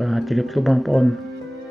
បាទជម្រាបសួរបងប្អូន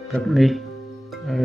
ព្រឹកនេះអឺ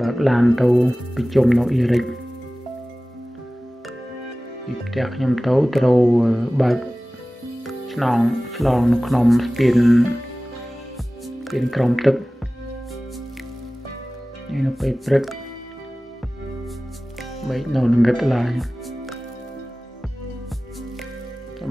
បើកឡានទៅប្រជុំនៅអ៊ីរិចពីផ្ទះខ្ញុំទៅត្រូវបើកឆ្លងឆ្លងនៅក្នុងស្ពានស្ពានក្រំទឹកនេះនៅពេលព្រឹកបែកនៅនឹងងឹតឡាយ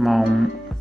ម៉ោង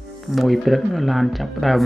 6ព្រឹកឡានចាប់ដើម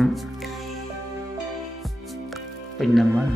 ពេញហ្នឹងមក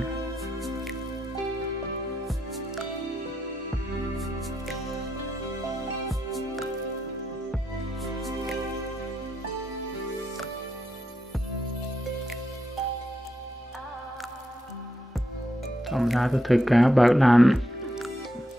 ធម្មតាទៅធ្វើការបើកឡាន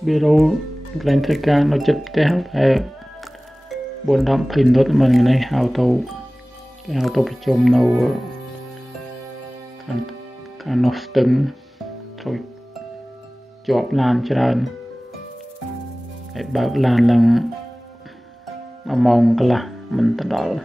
ប៊ីរ៉ូកន្លែងធ្វើការនៅចិត្តផ្ទះតែ4 10 20មិនិតមិននេះហៅទៅគេហៅទៅប្រជុំនៅខាង ខាងនោះស្ទឹងត្រូវជាប់ឡានច្រើនហើយបើកឡានឡើង1ម៉ោងកន្លះមិនទៅដល់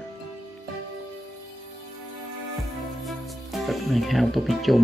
ទឹកនេះហៅទៅប្រជុំ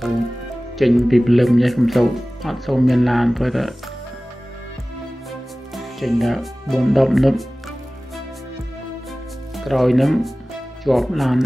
ទៅចេញពីព្រលឹមនេះខ្ញុំសូវអត់សូវមានឡានព្រោះតែ ចេញដល់4 10និតក្រោយហ្នឹងជាប់ឡាន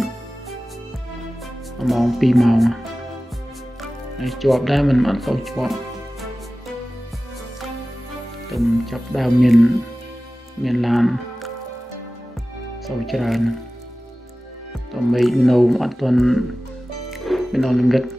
ម៉ោង2ម៉ោងហើយជាប់ដែរមិនអត់សូវជាប់ទំចាប់ដើមមានមានឡានសូវច្រើនតមេឃនៅអត់ទាន់មានអលង្កិត។